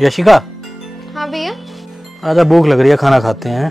यशिका? हाँ भैया? आजा भूख लग रही है खाना खाते हैं।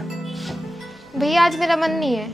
भैया आज मेरा मन नहीं है।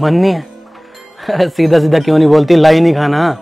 मन नहीं है? सीधा सीधा क्यों नहीं बोलती? लाई नहीं खाना।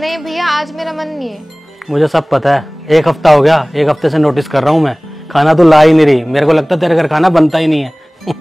नहीं भैया आज मेरा मन नहीं है। मुझे सब पता है। एक हफ़्ता हो गया एक हफ़्ते से नोटिस कर रहा हूँ मैं। खाना तो ला ही नहीं रही। मेरे को लगता तेरे घर खाना बनता ही नहीं है।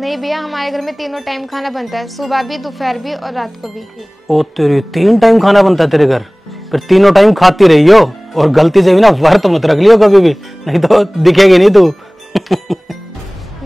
नहीं भैया हमारे घर में तीनों टाइम खाना बनता है। सुबह भी दोपहर भी और रात को भी। ओ तेरी तीन टाइम खाना बनता है तेरे घर। फिर तीनों टाइम खाती रही हो? और गलती से भी ना वर्त मत रख लियो कभी भी नहीं तो दिखेगी नहीं तू।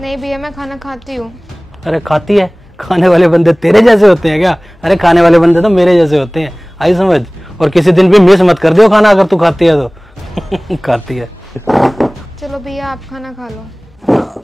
नहीं भैया मैं खाना खाती हूँ। अरे खाती है? खाने वाले बंदे तेरे जैसे होते हैं क्या? अरे खाने वाले बंदे तो मेरे जैसे होते हैं आई समझ? और किसी दिन भी मिस मत कर दियो खाना अगर तू खाती है तो। खाती है। चलो भैया आप खाना खा लो।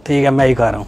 ठीक है मैं ही खा रहा हूँ।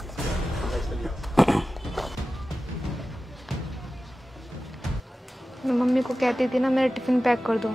मम्मी को कहती थी ना मेरा टिफ़िन पैक कर दो।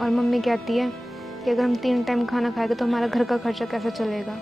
और मम्मी कहती है कि अगर हम तीन टाइम खाना खाएँगे तो हमारा घर का खर्चा कैसे चलेगा?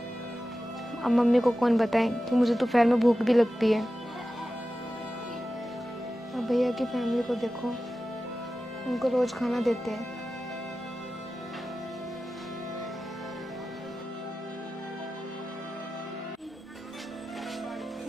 अब मम्मी को कौन बताए कि मुझे तो दोपहर में भूख भी लगती है। और भैया की फैमिली को देखो, उनको रोज़ खाना देते हैं।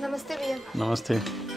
नमस्ते भैया। नमस्ते।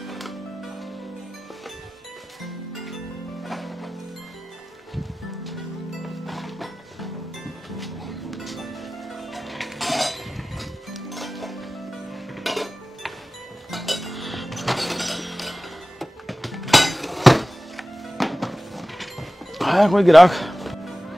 आया कोई ग्राहक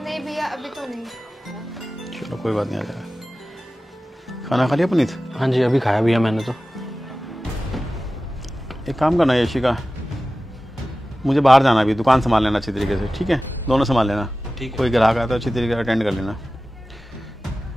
नहीं भैया अभी तो नहीं। चलो कोई बात नहीं आ जाएगा। खाना खा लिया पुनीत? हाँ जी अभी खाया भी है मैंने तो। एक काम करना यशिका। मुझे बाहर जाना अभी दुकान संभाल लेना अच्छी तरीके से ठीक है? दोनों संभाल लेना। ठीक है। कोई ग्राहक आता है अच्छी तरीके से अटेंड कर लेना।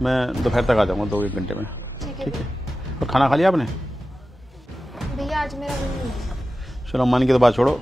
मैं दोपहर तक आ जाऊँगा दो एक घंटे में। ठीक है और खाना खा लिया आपने? भैया आज मेरा चलो मन की तो बात छोड़ो।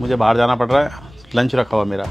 मुझे बाहर जाना पड़ रहा है। लंच रखा हुआ मेरा।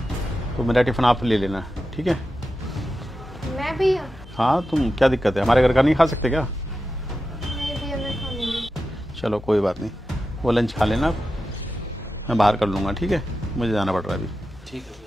तो मेरा टिफ़िन आप ले लेना ठीक है? मैं भी हाँ। तुम क्या दिक्कत है? हमारे घर का नहीं खा सकते क्या? चलो कोई बात नहीं। वो लंच खा लेना आप। मैं बाहर कर लूँगा ठीक है? मुझे जाना पड़ रहा है अभी। ठीक है।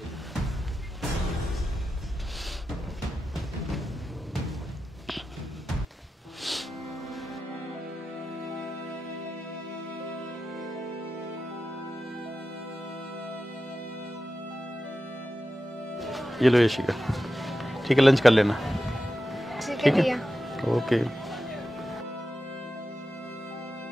ये लो यशिका ठीक है लंच कर लेना। ठीक है ठीक है। ओके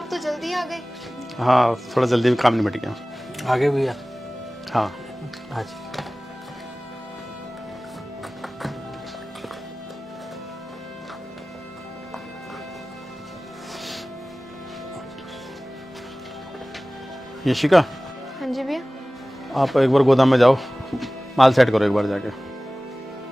आप तो जल्दी आ गए। हाँ थोड़ा जल्दी भी काम निपट गया। आगे भैया हाँ? आज यशिका? हाँ जी भैया। आप एक बार गोदाम में जाओ। माल सेट करो एक बार जाके।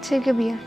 ठीक है भैया।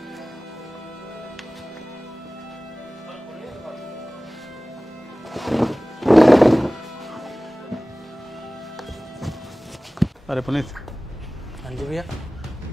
अरे पुनीत। हाँ जी भैया।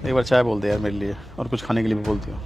एक बार चाय बोल दे यार मेरे लिए और कुछ खाने के लिए भी बोलती हो।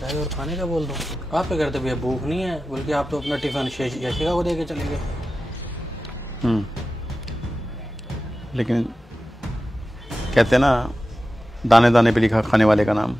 चाय और खाने का बोल दो? आप क्या करते भैया? भूख नहीं है? बल्कि आप तो अपना टिफ़िन यशिका को दे के चले गए। हम्म। लेकिन कहते हैं ना दाने दाने पे लिखा खाने वाले का नाम।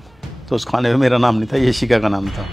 तो उस खाने में मेरा नाम नहीं था यशिका का नाम था।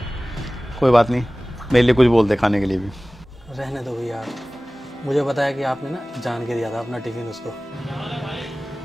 कोई बात नहीं मेरे लिए कुछ बोल दे खाने के लिए भी। रहने दो भैया मुझे बताया कि आपने ना जान के दिया था अपना टिफ़िन उसको।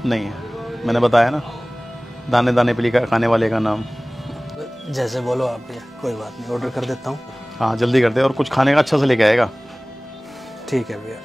नहीं है। मैंने बताया ना दाने दाने पे लिखा खाने वाले का नाम। जैसे बोलो आप भैया कोई बात नहीं ऑर्डर कर देता हूँ। हाँ जल्दी कर दे और कुछ खाने का अच्छा से लेके आएगा। ठीक है भैया।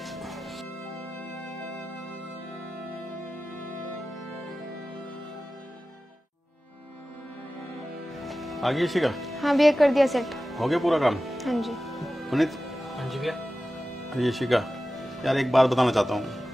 आ गई यशिका हाँ भैया कर दिया सेट हो गया पूरा काम? हाँ जी। पुनीत? हाँ जी भैया। यशिका यार एक बात बताना चाहता हूँ।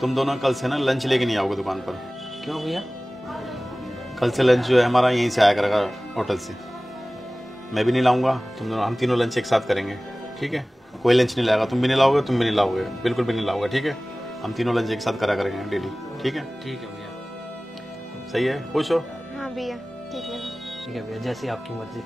तुम दोनों कल से ना लंच लेके नहीं आओगे दुकान पर। क्यों भैया? कल से लंच जो है हमारा यहीं से आया करेगा होटल से। मैं भी नहीं लाऊँगा तुम दोनों हम तीनों लंच एक साथ करेंगे ठीक है? कोई लंच नहीं लाएगा तुम भी नहीं लाओगे तुम भी नहीं लाओगे बिल्कुल भी नहीं लाओगे ठीक है? हम तीनों लंच एक साथ करा करेंगे डेली ठीक है? ठीक है भैया। सही है? खुश हो? हाँ भैया ठीक लगा ठीक है भैया जैसी आपकी मर्ज़ी।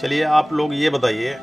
चलिए आप लोग ये बताइए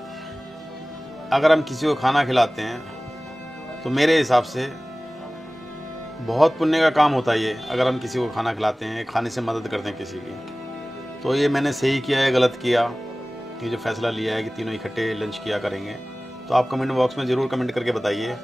अगर हम किसी को खाना खिलाते हैं तो मेरे हिसाब से बहुत पुण्य का काम होता है ये, अगर हम किसी को खाना खिलाते हैं, खाने से मदद करते हैं किसी की। तो ये मैंने सही किया है गलत किया? ये जो फैसला लिया है कि तीनों इकट्ठे लंच किया करेंगे तो आप कमेंट बॉक्स में ज़रूर कमेंट करके बताइए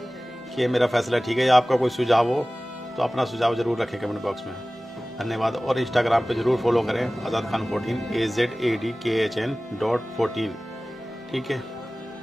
कि मेरा फैसला ठीक है या आपका कोई सुझाव हो तो अपना सुझाव ज़रूर रखें कमेंट बॉक्स में। धन्यवाद, और इंस्टाग्राम पे ज़रूर फॉलो करें, Azad Khan fourteen A Z A D K H N dot fourteen ठीक है,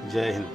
जय हिंद।